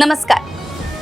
नमस्कार.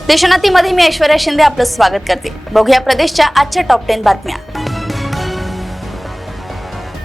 देशनातीमध्ये मी ऐश्वर्या शिंदे आपलं स्वागत करते. बघूया प्रदेशच्या आजच्या टॉप टेन बातम्या.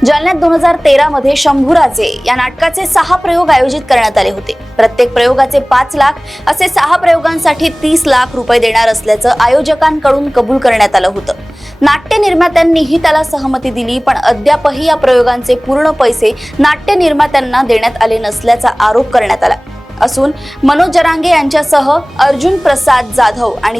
जालन्यात दोन हजार तेरा मध्ये शंभूराजे या नाटकाचे सहा प्रयोग आयोजित करण्यात आले होते. प्रत्येक प्रयोगाचे पाच लाख असे सहा प्रयोगांसाठी तीस लाख रुपये देणार असल्याचं आयोजकांकडून कबूल करण्यात आलं होतं. नाट्य निर्मात्यांनीही त्याला सहमती दिली पण अद्यापही या प्रयोगांचे पूर्ण पैसे नाट्य निर्मात्यांना देण्यात आले नसल्याचा आरोप करण्यात आला. असून मनोज जरांगे यांच्यासह अर्जुन प्रसाद जाधव आणि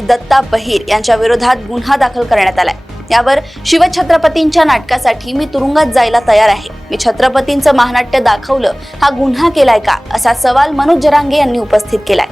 दत्ता बहीर यांच्या विरोधात गुन्हा दाखल करण्यात आलाय. यावर शिवछत्रपतींच्या नाटकासाठी मी तुरुंगात जायला तयार आहे. मी छत्रपतींचं महानाट्य दाखवलं हा गुन्हा केलाय का? असा सवाल मनोज जरांगे यांनी उपस्थित केलाय.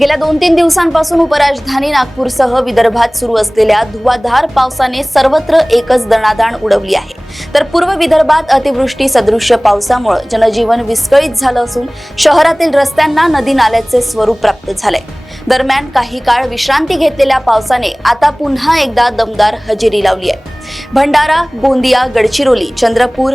गेल्या दोन तीन दिवसांपासून उपराजधानी नागपूरसह विदर्भात सुरू असलेल्या धुवाधार पावसाने सर्वत्र एकच दणादाण उडवली आहे. तर पूर्व विदर्भात अतिवृष्टी सदृश्य पावसामुळे जनजीवन विस्कळीत झालं असून शहरातील रस्त्यांना नदी नाल्याचे स्वरूप प्राप्त झालंय. दरम्यान काही काळ विश्रांती घेतलेल्या पावसाने आता पुन्हा एकदा दमदार हजेरी लावली आहे. भंडारा गोंदिया गडचिरोली चंद्रपूर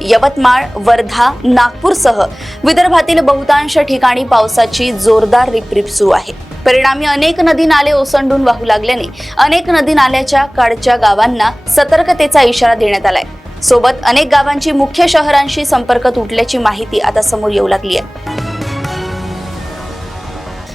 यवतमाळ वर्धा नागपूरसह विदर्भातील बहुतांश ठिकाणी पावसाची जोरदार रिपरिप सुरू आहे. परिणामी अनेक नदी नाले ओसंडून वाहू लागल्याने अनेक नदी नाल्याच्या काडच्या गावांना सतर्कतेचा इशारा देण्यात आलाय. सोबत अनेक गावांची मुख्य शहरांशी संपर्क तुटल्याची माहिती आता समोर येऊ लागली आहे.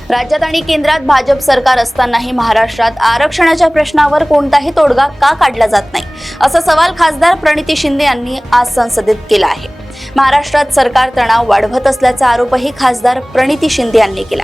राज्यात आणि केंद्रात भाजप सरकार असतानाही महाराष्ट्रात आरक्षणाच्या प्रश्नावर कोणताही तोडगा का काढला जात नाही असा सवाल खासदार प्रणिती शिंदे यांनी आज संसदेत केला आहे. महाराष्ट्रात सरकार तणाव वाढवत असल्याचा आरोपही खासदार प्रणिती शिंदे यांनी केला.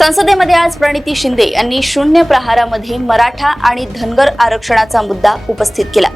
संसदेमध्ये आज प्रणिती शिंदे यांनी शून्य प्रहारामध्ये मराठा आणि धनगर आरक्षणाचा मुद्दा उपस्थित केला.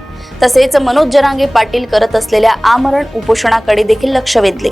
तसेच मनोज जरांगे पाटील करत असलेल्या आमरण उपोषणाकडे देखील लक्ष वेधले.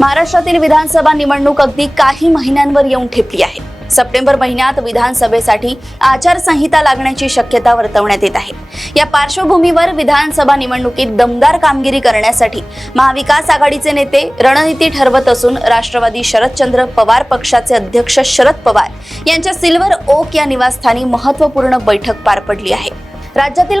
महाराष्ट्रातील विधानसभा निवडणूक अगदी काही महिन्यांवर येऊन ठेपली आहे. सप्टेंबर महिन्यात विधानसभेसाठी आचारसंहिता लागण्याची शक्यता वर्तवण्यात येत आहे. या पार्श्वभूमीवर विधानसभा निवडणुकीत दमदार कामगिरी करण्यासाठी महाविकास आघाडीचे नेते रणनीती ठरवत असून राष्ट्रवादी शरदचंद्र पवार पक्षाचे अध्यक्ष शरद पवार यांच्या सिल्वर ओक या निवासस्थानी महत्त्वपूर्ण बैठक पार पडली आहे. राज्यातील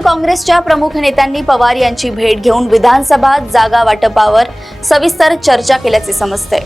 काँग्रेसच्या प्रमुख नेत्यांनी पवार यांची भेट घेऊन विधानसभा जागा वाटपावर सविस्तर चर्चा केल्याचे समजते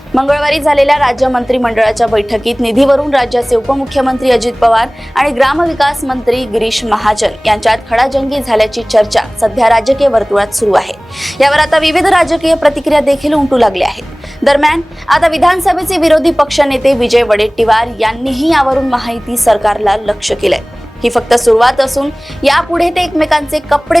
मंगळवारी झालेल्या राज्य मंत्रिमंडळाच्या बैठकीत निधीवरून राज्याचे उपमुख्यमंत्री अजित पवार आणि ग्रामविकास मंत्री गिरीश महाजन यांच्यात खडाजंगी झाल्याची चर्चा सध्या राजकीय वर्तुळात सुरू आहे. यावर आता विविध राजकीय प्रतिक्रिया देखील उमटू लागल्या आहेत. दरम्यान आता विधानसभेचे विरोधी पक्षनेते विजय वडेट्टीवार यांनीही यावरून माहिती सरकारला लक्ष केलंय. ही फक्त सुरुवात असून यापुढे ते एकमेकांचे कपडे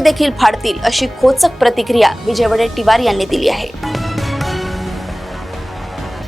देखील फाडतील अशी खोचक प्रतिक्रिया विजय वडेट्टीवार यांनी दिली आहे.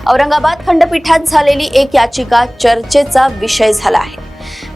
औरंगाबाद खंडपीठात झालेली एक याचिका चर्चेचा विषय झाला आहे.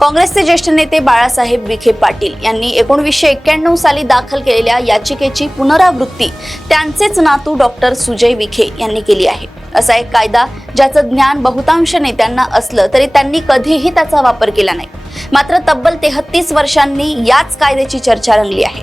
काँग्रेसचे ज्येष्ठ नेते बाळासाहेब विखे पाटील यांनी एकोणवीसशे एक्क्याण्णव साली दाखल केलेल्या याचिकेची पुनरावृत्ती त्यांचेच नातू डॉक्टर सुजय विखे यांनी केली आहे. असा एक कायदा ज्याचं ज्ञान बहुतांश नेत्यांना असलं तरी त्यांनी कधीही त्याचा वापर केला नाही. मात्र तब्बल तेहतीस वर्षांनी याच कायद्याची चर्चा रंगली आहे.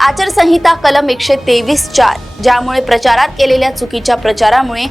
आचारसंहिता कलम एकशे तेवीस चार ज्यामुळे प्रचारात केलेल्या चुकीच्या प्रचारामुळे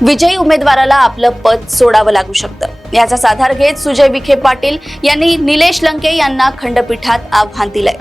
विजयी उमेदवाराला आपलं पद सोडावं लागू शकतं. याचा साधार घेत सुजय विखे पाटील यांनी निलेश लंके यांना खंडपीठात आव्हान दिलंय.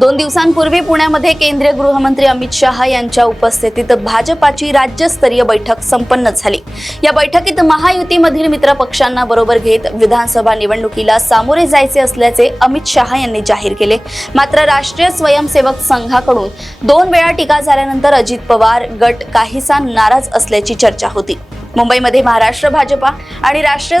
दोन दिवसांपूर्वी पुण्यामध्ये केंद्रीय गृहमंत्री अमित शहा यांच्या उपस्थितीत भाजपाची राज्यस्तरीय बैठक संपन्न झाली. या बैठकीत महायुतीमधील मित्र पक्षांना बरोबर घेत विधानसभा निवडणुकीला सामोरे जायचे असल्याचे अमित शहा यांनी जाहीर केले. मात्र राष्ट्रीय स्वयंसेवक संघाकडून दोन वेळा टीका झाल्यानंतर अजित पवार गट काहीसा नाराज असल्याची चर्चा होती. मुंबईमध्ये महाराष्ट्र भाजपा आणि राष्ट्रीय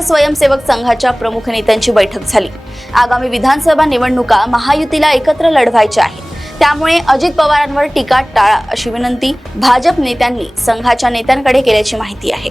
स्वयंसेवक संघाच्या प्रमुख नेत्यांची बैठक झाली. आगामी विधानसभा निवडणुका महायुतीला एकत्र लढवायच्या आहेत. त्यामुळे अजित पवारांवर टीका टाळा अशी विनंती भाजप नेत्यांनी संघाच्या नेत्यांकडे केल्याची माहिती आहे.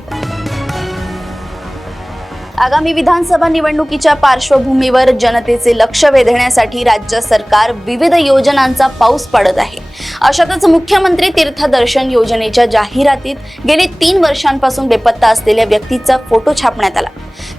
आगामी विधानसभा निवडणुकीच्या पार्श्वभूमीवर जनतेचे लक्ष वेधण्यासाठी राज्य सरकार विविध योजनांचा पाऊस पाडत आहे. अशातच मुख्यमंत्री तीर्थदर्शन योजनेच्या जाहिरातीत गेली तीन वर्षांपासून बेपत्ता असलेल्या व्यक्तीचा फोटो छापण्यात आला.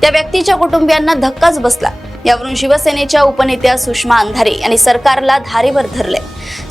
त्या व्यक्तीच्या कुटुंबियांना धक्काच बसला. यावरून शिवसेनेच्या उपनेत्या सुषमा अंधारे यांनी सरकारला धारेवर धरले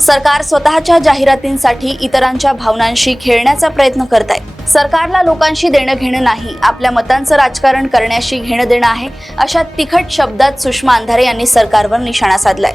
सरकार स्वतःच्या जाहिरातींसाठी इतरांच्या भावनांशी खेळण्याचा प्रयत्न करत आहे सरकारला लोकांशी देणं घेणं नाही आपल्या मतांचं राजकारण करण्याशी घेणं देणं आहे अशा तिखट शब्दात सुषमा अंधारे यांनी सरकारवर निशाणा साधलाय.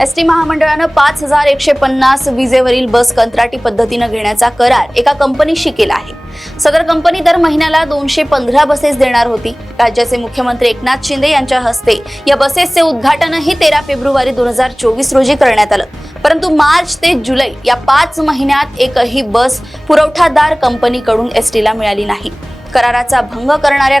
एस टी महामंडळानं पाच हजार एकशे पन्नास विजेवरील बस कंत्राटी पद्धतीनं घेण्याचा करार एका कंपनीशी केला आहे. सदर कंपनी दर महिन्याला दोनशे पंधरा बसेस देणार होती. राज्याचे मुख्यमंत्री एकनाथ शिंदे यांच्या हस्ते या बसेसचे उद्घाटनही तेरा फेब्रुवारी दोन हजार चोवीस रोजी करण्यात आलं. परंतु मार्च ते जुलै या पाच महिन्यात एकही बस पुरवठादार कंपनीकडून एस टीला मिळाली नाही. कराराचा भंग करणाऱ्या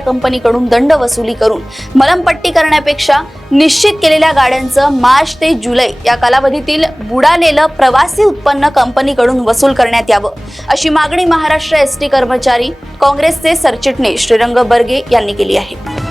कंपनीकडून दंड वसुली करून मलमपट्टी करण्यापेक्षा निश्चित केलेल्या गाड्यांचं मार्च ते जुलै या कालावधीतील बुडालेलं प्रवासी उत्पन्न कंपनीकडून वसूल करण्यात यावं अशी मागणी महाराष्ट्र एस टी कर्मचारी काँग्रेसचे सरचिटणीस श्रीरंग बर्गे यांनी केली आहे.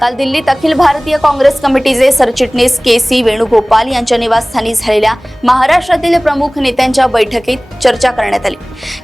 काल दिल्लीत अखिल भारतीय काँग्रेस कमिटीचे सरचिटणीस के सी वेणुगोपाल यांच्या निवासस्थानी झालेल्या महाराष्ट्रातील प्रमुख नेत्यांच्या बैठकीत चर्चा करण्यात आली.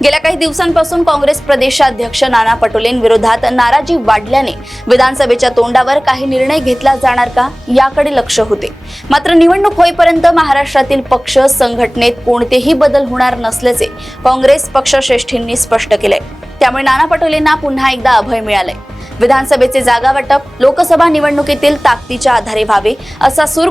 गेल्या काही दिवसांपासून काँग्रेस प्रदेशाध्यक्ष नाना पटोलेंविरोधात नाराजी वाढल्याने विधानसभेच्या तोंडावर काही निर्णय घेतला जाणार का याकडे लक्ष होते. मात्र निवडणूक होईपर्यंत महाराष्ट्रातील पक्ष संघटनेत कोणतेही बदल होणार नसल्याचे काँग्रेस पक्षश्रेष्ठींनी स्पष्ट केलंय. त्यामुळे नाना पटोलेंना पुन्हा एकदा अभय मिळालंय. विधानसभेचे जागा वाटप लोकसभा निवडणुकीतील ताकदीच्या आधारे व्हावे असा सूर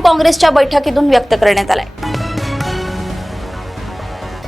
काँग्रेसच्या बैठकीतून व्यक्त करण्यात आलाय.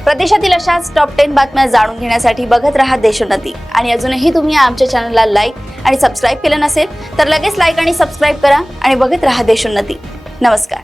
प्रदेशातील अशाच टॉप टेन बातम्या जाणून घेण्यासाठी बघत राहा देशोन्नती. आणि अजूनही तुम्ही आमच्या चॅनलला लाईक आणि सबस्क्राईब केलं नसेल तर लगेच लाईक आणि सबस्क्राईब करा आणि बघत राहा देशोन्नती. नमस्कार.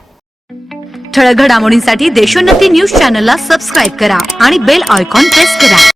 ठळक घडामोडींसाठी देशोन्नती न्यूज चॅनलला सबस्क्राईब करा आणि बेल आयकॉन प्रेस करा.